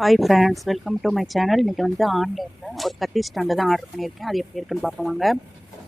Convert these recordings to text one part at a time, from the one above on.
Hi friends welcome to my channel இன்றைக்கி வந்து ஆன்லைனில் ஒரு கத்தி ஸ்டாண்டு தான் ஆர்டர் பண்ணியிருக்கேன். அது எப்படி இருக்குன்னு பார்ப்போம்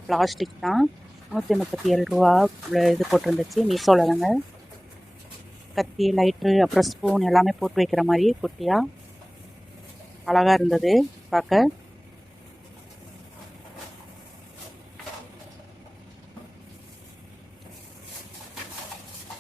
பிளாஸ்டிக் தான். நூற்றி முப்பத்தி ஏழு ரூபா இது போட்டிருந்துச்சு. மீஷோவில் தாங்க கத்தி லைட்ரு அப்புறம் ஸ்பூன் எல்லாமே போட்டு வைக்கிற மாதிரி குட்டியாக அழகாக இருந்தது. பார்க்க.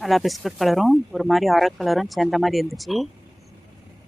நல்லா பிஸ்கட் கலரும் ஒரு மாதிரி அரை கலரும் சேர்ந்த மாதிரி இருந்துச்சு.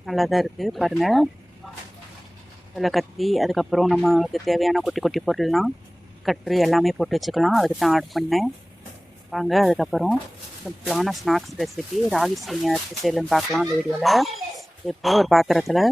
நல்லா தான் இருக்குது பாருங்கள் அதில் கத்தி அதுக்கப்புறம் நம்மளுக்கு தேவையான குட்டி குட்டி பொருள்லாம் கட்ரு எல்லாமே போட்டு வச்சுக்கலாம். அதுக்கு தான் ஆர்டர் பண்ணேன். வாங்க அதுக்கப்புறம் சிம்பிளான ஸ்நாக்ஸ் ரெசிபி ராகி சேமியா எப்படி செய்யலன்னு பார்க்கலாம் அந்த வீடியோவில் இப்போ ஒரு பாத்திரத்தில்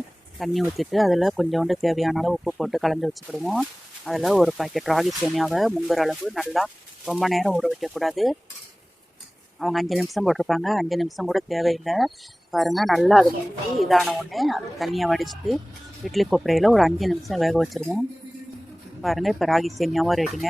தண்ணி ஊற்றிட்டு அதில் கொஞ்சோண்டு தேவையான அளவு உப்பு போட்டு கலந்து வச்சுக்கிடுவோம். அதில் ஒரு பாக்கெட் ராகி சேமியாவை முங்குற அளவு நல்லா ரொம்ப நேரம் ஊற வைக்கக்கூடாது. அவங்க அஞ்சு நிமிஷம் போட்டிருப்பாங்க. அஞ்சு நிமிஷம் கூட தேவையில்லை. பாருங்கள் நல்லா அது மூடி இதான உடனே அது தண்ணியை வடிச்சிட்டு இட்லி கொப்பரையில் ஒரு அஞ்சு நிமிஷம் வேக வச்சுருவோம். பாருங்கள் இப்போ ராகி சேமியாவும் ரெடிங்க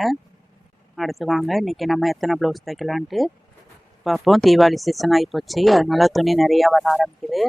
அடுத்து வாங்க இன்றைக்கி நம்ம எத்தனை ப்ளவுஸ் தைக்கலான்ட்டு பார்ப்போம் தீபாவளி சீசன் ஆகிப்போச்சு அதனால துணி நிறையா வர ஆரம்பிக்குது.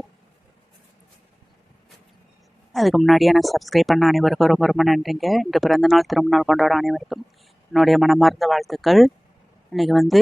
அதுக்கு முன்னாடியே நான் சப்ஸ்கிரைப் பண்ண அனைவருக்கும் ரொம்ப ரொம்ப நன்றிங்க. இன்று பிறந்த நாள் நாள் கொண்டாட அனைவருக்கும் என்னுடைய மனமார்ந்த வாழ்த்துக்கள். இன்றைக்கி வந்து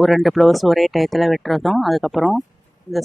ஒரு ரெண்டு ப்ளவுஸ் ஒரே டயத்தில் வெட்டுறதும் அதுக்கப்புறம் இந்த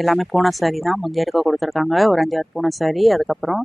எல்லாமே பூனை சாரி தான் முந்தைய எடுக்க கொடுத்துருக்காங்க. ஒரு அஞ்சாறு பூனை சாரி அதுக்கப்புறம்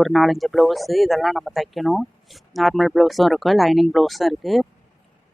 ஒரு நாலஞ்சு ப்ளவுஸு இதெல்லாம் நம்ம தைக்கணும். நார்மல் ப்ளவுஸும் இருக்குது லைனிங் ப்ளவுஸும் இருக்குது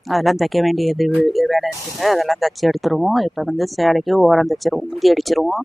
அதெல்லாம் தைக்க வேண்டியது வேலை இருக்குங்க. அதெல்லாம் தைச்சி எடுத்துருவோம். இப்போ வந்து சேலைக்கு ஓரம் தைச்சிருவோம் முந்தி அடிச்சிருவோம்.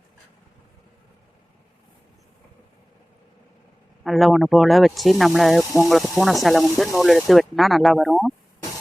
நல்லா ஒன்று போல் வச்சு நம்மளை உங்களுக்கு பூனை சேலை வந்து நூல் எடுத்து வெட்டினா நல்லா வரும்.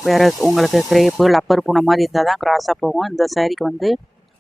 வேறு உங்களுக்கு கிரேப்பு லப்பர் பூனை மாதிரி இருந்தால் தான் க்ராஸாக போகும். இந்த சேரீக்கு வந்து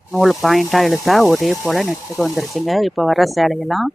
நூல் பாயிண்ட்டாக இழுத்தா ஒரே போல் நெட்டுக்கு வந்துருச்சுங்க. இப்போ வர சேலையெல்லாம்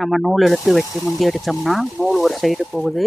நம்ம நூல் இழுத்து வெட்டி முந்தி அடித்தோம்னா நூல் ஒரு சைடு போகுது.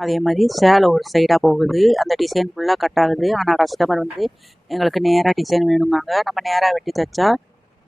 அதே மாதிரி சேலை ஒரு சைடாக போகுது. அந்த டிசைன் ஃபுல்லாக கட் ஆகுது. ஆனால் கஸ்டமர் வந்து எங்களுக்கு நேராக டிசைன் வேணுங்காங்க நம்ம நேராக வெட்டி தைச்சா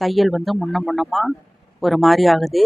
தையல் வந்து முன்ன முன்னமாக ஒரு மாதிரி ஆகுது.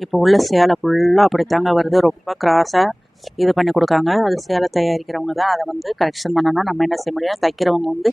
இப்போ உள்ள சேலை ஃபுல்லாக அப்படித்தாங்க வருது. ரொம்ப கிராஸாக இது பண்ணி கொடுக்காங்க. அது சேலை தயாரிக்கிறவங்க தான் அதை வந்து கரெக்ஷன் பண்ணணும். நம்ம என்ன செய்ய முடியும்? தைக்கிறவங்க வந்து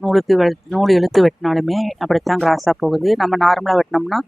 நூலுக்கு வெ நூல் இழுத்து வெட்டினாலுமே அப்படித்தான் கிராஸாக போகுது. நம்ம நார்மலாக வெட்டினோம்னா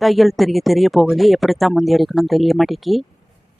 தையல் தெரிய தெரிய போகுது. எப்படித்தான் முந்தி அடிக்கணும் தெரிய மாட்டேக்கி.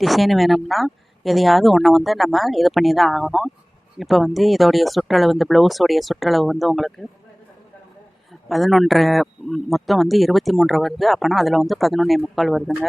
டிசைன் வேணும்னா எதையாவது ஒன்றை வந்து நம்ம இது பண்ணி தான் ஆகணும். இப்போ வந்து இதோடைய சுற்றளவு இந்த ப்ளவுஸோடைய சுற்றளவு வந்து உங்களுக்கு பதினொன்றரை மொத்தம் வந்து இருபத்தி மூன்றரை வருது. அப்போனா அதில் வந்து பதினொன்றே முக்கால் வருதுங்க.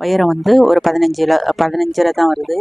உயரம் வந்து ஒரு பதினஞ்சில் பதினஞ்சரை தான் வருது.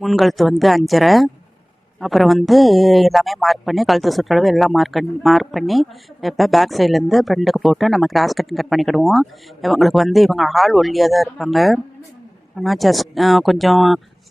முன்கழுத்து வந்து அஞ்சரை அப்புறம் வந்து எல்லாமே மார்க் பண்ணி கழுத்து சுற்றளவு எல்லாம் மார்க் மார்க் பண்ணி இப்போ பேக் சைட்லேருந்து ஃப்ரெண்டுக்கு போட்டு நம்ம கிராஸ் கட்டிங் கட் பண்ணிக்கிடுவோம். இவங்களுக்கு வந்து இவங்க ஆள் ஒல்லியாக தான் இருப்பாங்க. ஆனால் ஜஸ்ட் கொஞ்சம்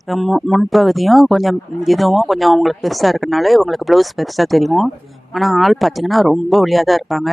மு முன்பகுதியும் கொஞ்சம் இதுவும் கொஞ்சம் அவங்களுக்கு பெருசாக இருக்கனால இவங்களுக்கு ப்ளவுஸ் பெருசாக தெரியும். ஆனால் ஆள் பார்த்திங்கன்னா ரொம்ப ஒல்லியாக தான் இருப்பாங்க.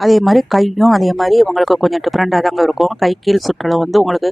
அதே மாதிரி கையும் அதே மாதிரி இவங்களுக்கு கொஞ்சம் டிஃப்ரெண்ட்டாக தாங்க இருக்கும். கை கீழ் சுற்றளவு வந்து உங்களுக்கு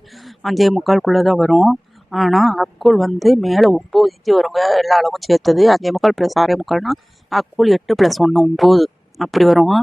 அஞ்சே முக்கால்குள்ளே தான் வரும். ஆனால் அக்குள் வந்து மேலே ஒம்பது இன்ச்சு வருங்க எல்லா அளவும் சேர்த்தது. அஞ்சே முக்கால் ப்ளஸ் ஆறே முக்கால்னால் அக்குள் எட்டு ப்ளஸ் ஒன்று ஒம்பது. அப்படி வரும்.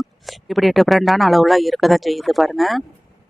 இப்படி டிஃப்ரெண்ட்டான அளவுலாம் இருக்க தான் செய்யுது பாருங்கள்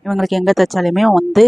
இவங்களுக்கு எங்கே தைச்சாலுமே வந்து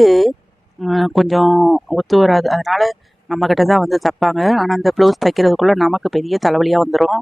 கொஞ்சம் ஒத்து வராது. அதனால் நம்மக்கிட்ட தான் வந்து தைப்பாங்க. ஆனால் அந்த ப்ளவுஸ் தைக்கிறதுக்குள்ளே நமக்கு பெரிய தலைவலியாக வந்துடும்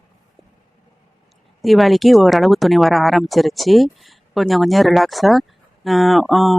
தீபாவளிக்கு ஓரளவு துணி வர ஆரம்பிச்சிருச்சு. கொஞ்சம் கொஞ்சம் ரிலாக்ஸாக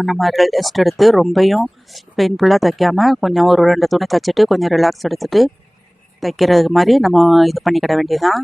நம்ம ரெஸ்ட் எடுத்து ரொம்பையும் பெயின்ஃபுல்லாக தைக்காமல் கொஞ்சம் ஒரு ரெண்டு துணி தைச்சிட்டு கொஞ்சம் ரிலாக்ஸ் எடுத்துகிட்டு தைக்கிறது மாதிரி நம்ம இது பண்ணிக்கிட வேண்டியதுதான்.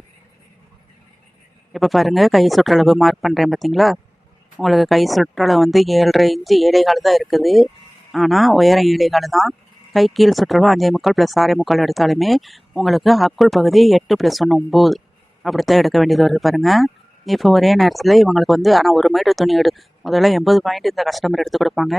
இப்போ பாருங்கள் கை சுற்றளவு மார்க் பண்ணுறேன் பார்த்தீங்களா உங்களுக்கு கை சுற்றளவு வந்து ஏழரை இன்ச்சு ஏழைகால் தான் இருக்குது. ஆனால் உயரம் ஏழைகால் தான். கை கீழ் சுற்றளவு அஞ்சே முக்கால் ப்ளஸ் ஆறே முக்கால் எடுத்தாலுமே உங்களுக்கு அக்குள் பகுதி எட்டு ப்ளஸ் ஒன்று ஒம்பது அப்படித்தான் எடுக்க வேண்டியது வருது பாருங்கள் இப்போ ஒரே நேரத்தில் இவங்களுக்கு வந்து ஆனால் ஒரு மீட்டர் துணி எடு முதல்ல எண்பது பாயிண்ட் இந்த கஸ்டமர் எடுத்து கொடுப்பாங்க.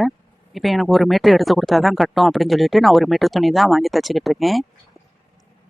இப்போ எனக்கு ஒரு மீட்டர் எடுத்து கொடுத்தா தான் கட்டும் அப்படின்னு சொல்லிட்டு நான் ஒரு மீட்டர் துணி தான் வாங்கி தைச்சிக்கிட்டு இருக்கேன்.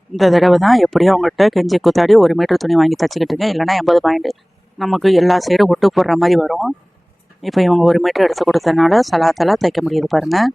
இந்த தடவை தான் எப்படியோ அவங்கள்ட்ட கெஞ்சி குத்தாடி ஒரு மீட்டர் துணி வாங்கி தைச்சிக்கிட்டு இருக்கேன். இல்லைனா எண்பது பாயிண்ட் நமக்கு எல்லா சைடும் ஒட்டு போடுற மாதிரி வரும். இப்போ இவங்க ஒரு மீட்டர் எடுத்து கொடுத்தனால சலாத்தெல்லாம் தைக்க முடியுது பாருங்கள்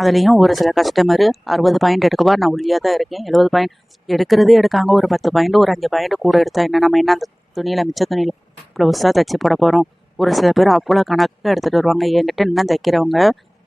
அதுலேயும் ஒரு சில கஸ்டமர் அறுபது பாயிண்ட் எடுக்கவா? நான் ஒல்லியாக தான் இருக்கேன். எழுபது பாயிண்ட் எடுக்கிறதே எடுக்காங்க. ஒரு பத்து பாயிண்ட் ஒரு அஞ்சு பாயிண்ட் கூட எடுத்தால் என்ன? நம்ம என்ன அந்த துணியில் மிச்ச துணியில் ப்ளவுஸாக தைச்சி போட போகிறோம் ஒரு சில பேர் அவ்வளோ கணக்காக எடுத்துகிட்டு வருவாங்க. என்கிட்ட இன்னும் தைக்கிறவங்க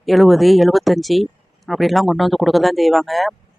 எழுபது எழுபத்தஞ்சி அப்படிலாம் கொண்டு வந்து கொடுக்க தான் செய்வாங்க.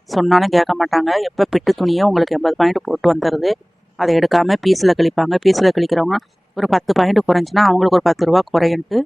சொன்னாலும் கேட்க மாட்டாங்க. எப்போ பிட்டு துணியோ உங்களுக்கு எண்பது பாயிண்ட் போட்டு வந்துடுது அதை எடுக்காமல் பீஸில் கழிப்பாங்க. பீஸில் கழிக்கிறவங்க ஒரு பத்து பாயிண்ட் குறைஞ்சினா அவங்களுக்கு ஒரு பத்து ரூபா குறையின்ட்டு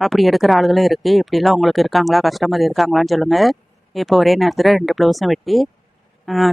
அப்படி எடுக்கிற ஆளுகளும் இருக்குது இப்படிலாம் உங்களுக்கு இருக்காங்களா? கஸ்டமர் இருக்காங்களான்னு சொல்லுங்கள் இப்போ ஒரே நேரத்தில் ரெண்டு ப்ளவுஸும் வெட்டி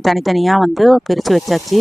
தனித்தனியாக வந்து பிரித்து வச்சாச்சு.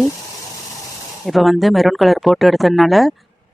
இப்போ வந்து மெரூன் கலர் போட்டு எடுத்ததுனால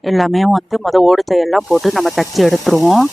எல்லாமே வந்து மொதல் ஓடுத்தையெல்லாம் போட்டு நம்ம தச்சு எடுத்துருவோம்.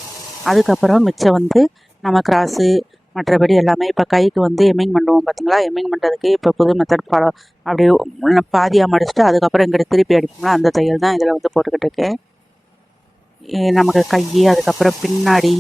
அதுக்கப்புறம் மிச்சம் வந்து நம்ம கிராஸு மற்றபடி எல்லாமே இப்போ கைக்கு வந்து எம்மிங் பண்ணுவோம் பார்த்தீங்களா எம்மிங் பண்ணுறதுக்கு இப்போ புது மெத்தட் ஃபாலோ அப்படி பாதியாக மடிச்சுட்டு அதுக்கப்புறம் இங்கிட்டு திருப்பி அடிப்போம்னா அந்த தையல் தான் இதில் வந்து போட்டுக்கிட்டு இருக்கேன். நமக்கு கை அதுக்கப்புறம் பின்னாடி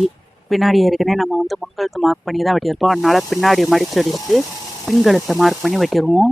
பின்னாடி ஏற்கனவே நம்ம வந்து முன்கழுத்து மார்க் பண்ணி தான் வெட்டியிருப்போம். அதனால் பின்னாடி மடிச்சு அடிச்சுட்டு பின்கழுத்தை மார்க் பண்ணி வெட்டிடுவோம்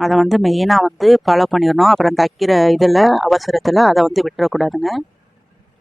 அதை வந்து மெயினாக வந்து ஃபாலோ பண்ணிடணும் அப்புறம் தைக்கிற இதில் அவசரத்தில் அதை வந்து விட்டுறக்கூடாதுங்க.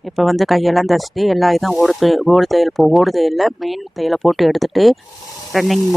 இப்போ வந்து கையெல்லாம் தைச்சிட்டு எல்லா இதுவும் ஓடு ஓடு தையல் போ ஓடு தையலில் மெயின் தையலை போட்டு எடுத்துகிட்டு ரன்னிங்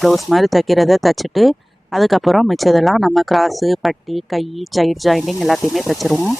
ப்ளவுஸ் மாதிரி தைக்கிறத தைச்சிட்டு அதுக்கப்புறம் மிச்சதெல்லாம் நம்ம கிராஸு பட்டி கை சைட் ஜாயிண்டிங் எல்லாத்தையுமே தைச்சிருவோம்.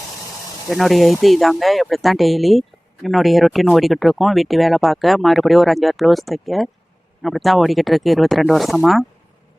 என்னுடைய இது இதாங்க. இப்படி தான் டெய்லி என்னுடைய ரொட்டீன் ஓடிக்கிட்டு இருக்கோம் வீட்டு வேலை பார்க்க மறுபடியும் ஒரு அஞ்சாறு ப்ளவுஸ் தைக்க அப்படி தான் ஓடிக்கிட்டு இருக்கு இருபத்தி ரெண்டு வருஷமாக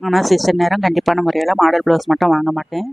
ஆனால் சீசன் நேரம் கண்டிப்பான முறையில் மாடல் ப்ளவுஸ் மட்டும் வாங்க மாட்டேன்.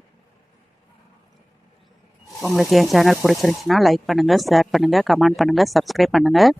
உங்களுக்கு என் சேனல் பிடிச்சிருந்துச்சின்னா லைக் பண்ணுங்கள் ஷேர் பண்ணுங்கள் கமெண்ட் பண்ணுங்கள் சப்ஸ்கிரைப் பண்ணுங்கள்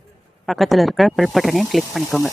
பக்கத்தில் இருக்கிற பில் பட்டனையும் கிளிக் பண்ணிக்கோங்க.